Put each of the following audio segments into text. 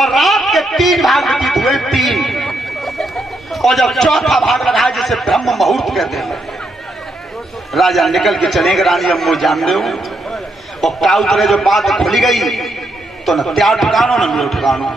और रात के तीन भाग व्यतीत हुए तीन। और जब चौथा भाग लगा जिसे ब्रह्म मुहूर्त कहते हैं। राजा निकल के चलेंगे रानी अम्मो जान दो और क्या उतरे जो बात खुली गई तो न त्याग ठिकानो, न मिलो ठिकानो।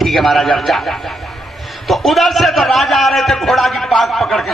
ठीक है महाराज, अब जा। तो उधर से तो राजा आ रहे थे, घोड़ा की पाग पकड़ के।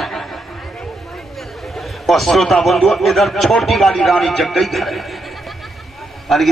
और श्रोता बंधु, इधर छोटी वाली रानी जग गई घर।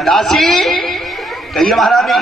दासी कही महारानी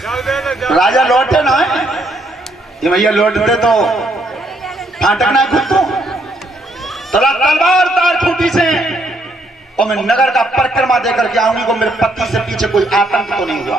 राजा लौटे ना ये भैया लौटते तो। फाटक ना खुद तो। तला तलवार तार खूटी से। और मैं नगर का परिक्रमा देकर के आऊँगी को मेरे पति से पीछे कोई आतंक तो नहीं हुआ।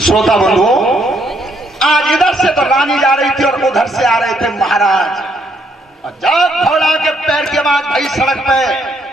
श्रोता बंधु, आज इधर से तो रानी जा रही थी और उधर से आ रहे थे महाराज। और जब घोड़ा के पैर के बाद भाई सड़क पे।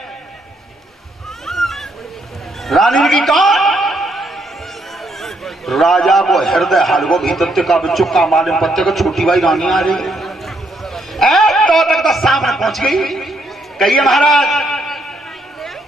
रानी की कौन राजा को हृदय हलगो भीतर ते का चुक्का मालूम पत्ते को छोटी भाई रानी आ रही है। तो तक तो सामने पहुँच गई। कहिए महाराज,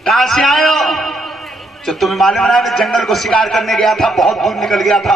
कहाँ से आए हो? जो तुम्हें मालूम है मैं जंगल को शिकार करने गया था, बहुत दूर निकल गया था।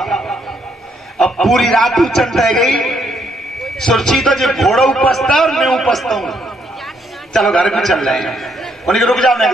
अब पूरी रात उचन रह गई। सुरक्षित तो जो घोड़ा उपस्ता और मैं उपस्ता हूँ। चलो घर में चल रहे हैं। उन्हें रुक जाओ, मैं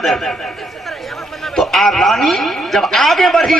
तो आ रानी जब आगे बढ़ी,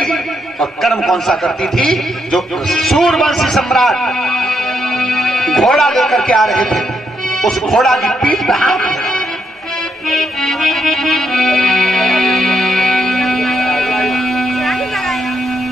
और कर्म कौन सा करती थी? जो सूरवंशी सम्राट घोड़ा लेकर के आ रहे थे, उस घोड़ा की पीठ पे हाथ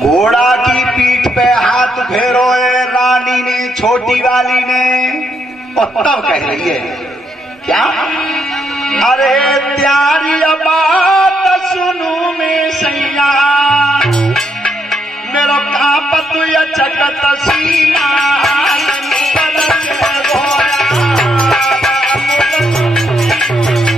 घोड़ा की पीठ पे हाथ फेरो रानी ने, छोटी वाली ने, और तब कह रही है, क्या?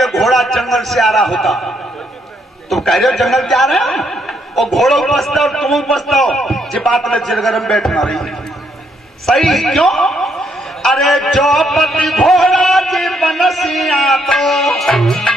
ये घोड़ा जंगल से आ रहा होता। तुम कह रहे हो, जंगल से आ रहे हो? और घोड़ा उपस्ता और तुम उपस्ता हो। जी बात में चिरगरम बैठना रही सही क्यों? अरे जो पति घोड़ा की बनसिया तो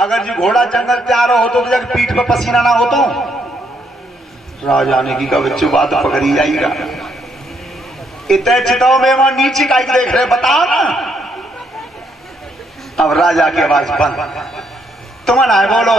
अगर जी घोड़ा जंगल रहा हो तो पीठ पे पसीना ना हो तो? राजा ने की का बच्चों, बात पकड़ी जाएगा। इतने चिताओं में वहाँ नीचे का देख रहे बताओ ना। अब राजा की आवाज़ बंद। तुम ना बोलो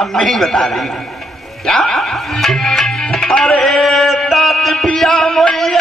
अब मैं ही बता रही हूँ। क्या? अरे तात पिया मोई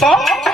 có.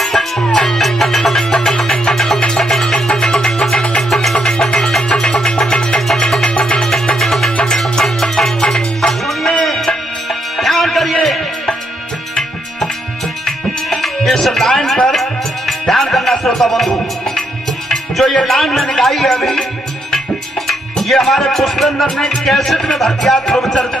कैसेट में भर दिया ध्रुव चरित्र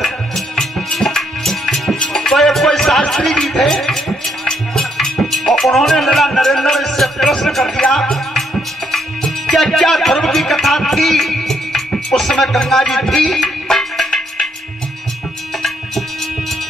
तो ये कोई शास्त्री जी थे, और उन्होंने लड़ा नरेंद्र इससे प्रश्न कर दिया क्या क्या ध्रुव की कथा थी? उस समय गंगा जी थी।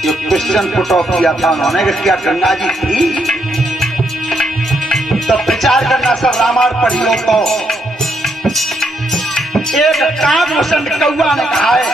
ये क्वेश्चन पुट ऑफ़ किया था उन्होंने क्या गंगा जी थी? तो विचार करना सर रामायण पढ़ी हो तो एक कागभूषण कौआ ने कहा है,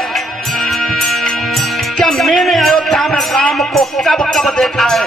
क्या मैंने अयोध्या में राम को कब कब देखा है?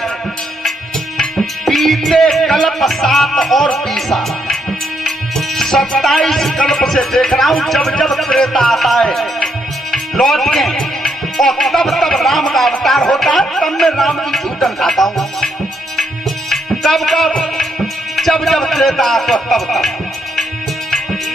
बीते कल्प सात और पीसा सत्ताईस कल्प से देख रहा हूँ, जब जब त्रेता आता है लौट के और तब तब राम का अवतार होता है, तब मैं राम की झूठन खाता हूँ। कब कब? जब जब त्रेता आता तब तब।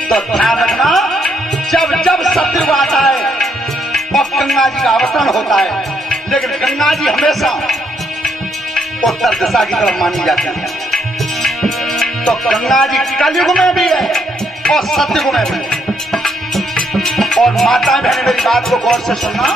तो ध्यान रखना जब जब शत्रु आता है और गंगा जी का अवतरण होता है। लेकिन गंगा जी हमेशा उत्तर दिशा की तरफ़ मानी जाती है। तो गंगा जी कलयुग में भी है और सतयुग में भी और माता बहन मेरी बात को गौर से सुनना।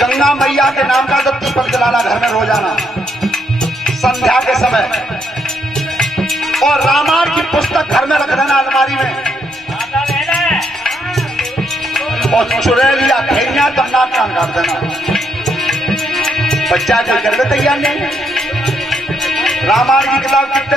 गंगा मैया के नाम का जब दीपक जलाना घर में रोज़ाना, संध्या के समय। और रामायण की पुस्तक घर में रख देना तो नाक कान काट देना। बच्चा कोई कर तैयार नहीं रामायण की किताब कितने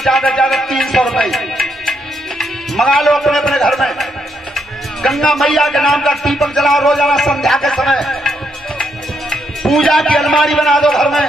ज़्यादा ज़्यादा तीन सौ रुपए मंगा लो अपने अपने घर में। गंगा मैया के नाम का दीपक रोज़ाना संध्या के समय। पूजा की अलमारी बना दो घर में।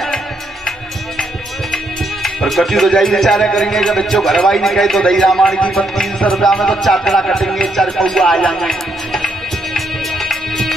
और कटी तो जाई विचारे करेंगे जब बच्चों घरवाई नहीं गए तो दही रामायण की, पर तीन सौ रुपया में तो चाकड़ा कटेंगे, चार पौआ आ जाएँगे।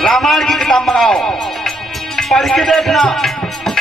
रामायण की किताब मंगाओ पढ़ के देखना।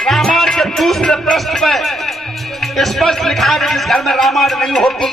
रामायण के दूसरे पृष्ठ पे स्पष्ट लिखा है जिस घर में रामायण नहीं होती,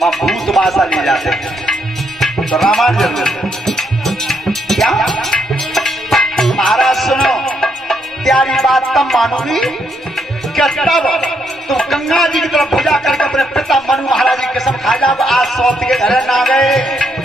वहाँ भूत भाषा ले जाते। तो रामायण ज़रूर क्या? महाराज सुनो त्यारी बात तब मानूँगी क्या तब तुम गंगा जी की तरफ़ पूजा करके अपने पिता मनु महाराज की कसम खा जाओ, आज सौत के घर ना गए।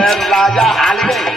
राजा हाल गए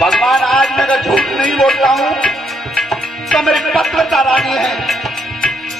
भगवान आज मैं अगर झूठ नहीं बोलता हूँ तो मेरी पत्रता रानी है।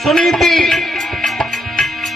सुनी थी?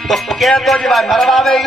तो कह दो जी भाई मरवा गई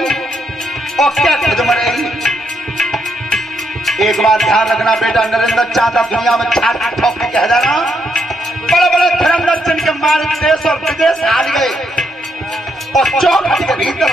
और क्या खुद मरेगी एक बार ध्यान रखना बेटा, नरेंद्र चाहता दुनिया में छाती ठोक के कह जाना बड़े बड़े धर्मरक्षण जिनके मारे देश और विदेश हार गए, और चौखट के भीतर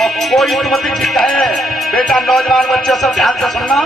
और कोई जी कहे बेटा, नौजवान बच्चे सब ध्यान से सुनना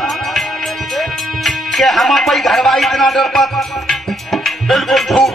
कि हम कोई घरवाई इतना डर पर बिल्कुल झूठ,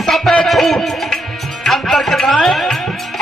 सफ़ेद झूठ। अंतर कितना है?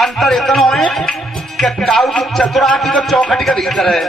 अंतर इतना है कि काऊ की चतुरा की चौखट के भीतर है।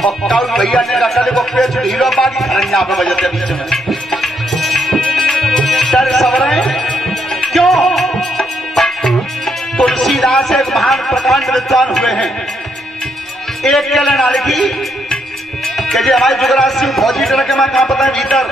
और काऊ भैया ने चले को पेच ढीलो बाकी खरंजा पे बजते बीच में। हैं एक के लेना लिखी कि जी हमारे जुगराज सिंह फौजी डर के मैं कहाँ पता है भीतर?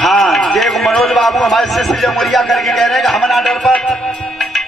हाँ देख मनोज बाबू हमारे से सीधे मुरिया करके कह रहे हैं हम ना डर पर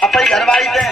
अपनी घरवाई दे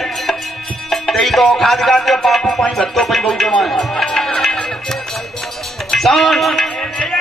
तेई तो खाद खाते हो पापू पाई भत्तो पाई बहु के मान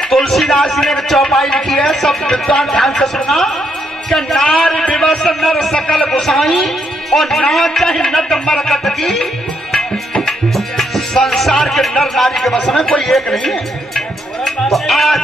तुलसीदास ने चौपाई लिखी है, सब विद्वान ध्यान से सुनना। कि नार नर सकल गुसाई और ना चाहे नट मरकट की। संसार के नर नारी के बस में कोई एक नहीं है। तो आज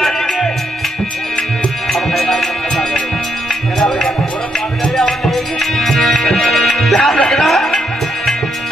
ध्यान रखना,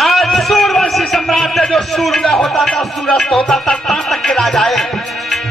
आज सूर्यवंशी सम्राट जो सूर्य होता था सूरस्त होता था तक के राजाए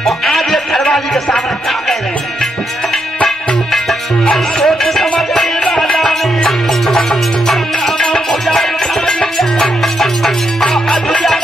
और आज ये घरवाली के सामने क्या कह रहे हैं।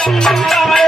Thank you.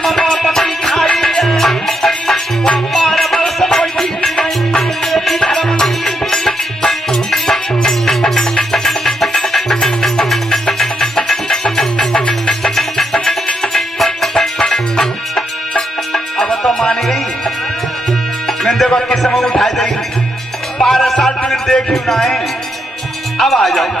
साल क्यों ना है अब आ जाओ।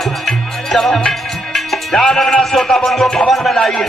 चलो। ध्यान रखना श्रोता बंधु भवन में लाई है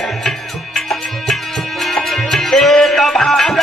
एक भाग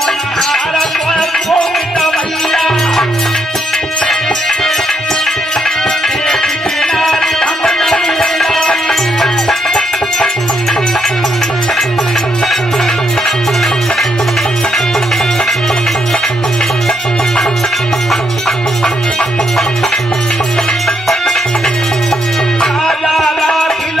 राजा राखिल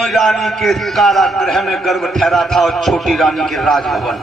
बड़ी रानी के कारागृह में गर्भ ठहरा था और छोटी रानी के राजभवन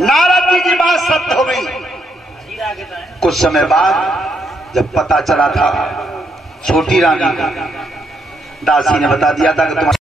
नारद जी की बात सत्य हो गई। कुछ समय बाद जब पता चला था, छोटी रानी, दासी ने बता दिया था कि तुम्हारा